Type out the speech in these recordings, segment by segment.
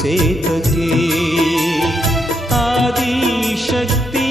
ಮುನಿಸೇತಕೆ ಆದಿಶಕ್ತಿಯೇ ದಯ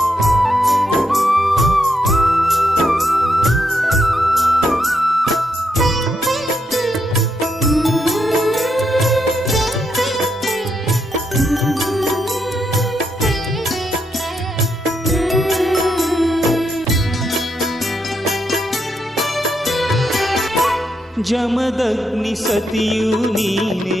ಜಮದಗ್ನಿ ಸತಿಯು ನೀನೆ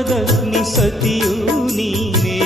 ಜಮದಗ್ನಿ ಸತಿಯು ನೀನೆ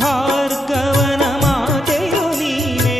ಭಾರ್ಗವನ ಮಾತೆಯು ನೀನೆ.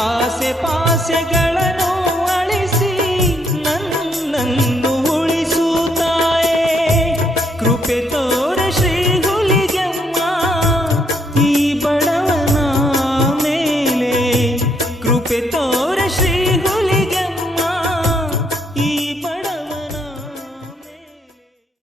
ಆಸೆ ಪಾಸೆಗಳನ್ನು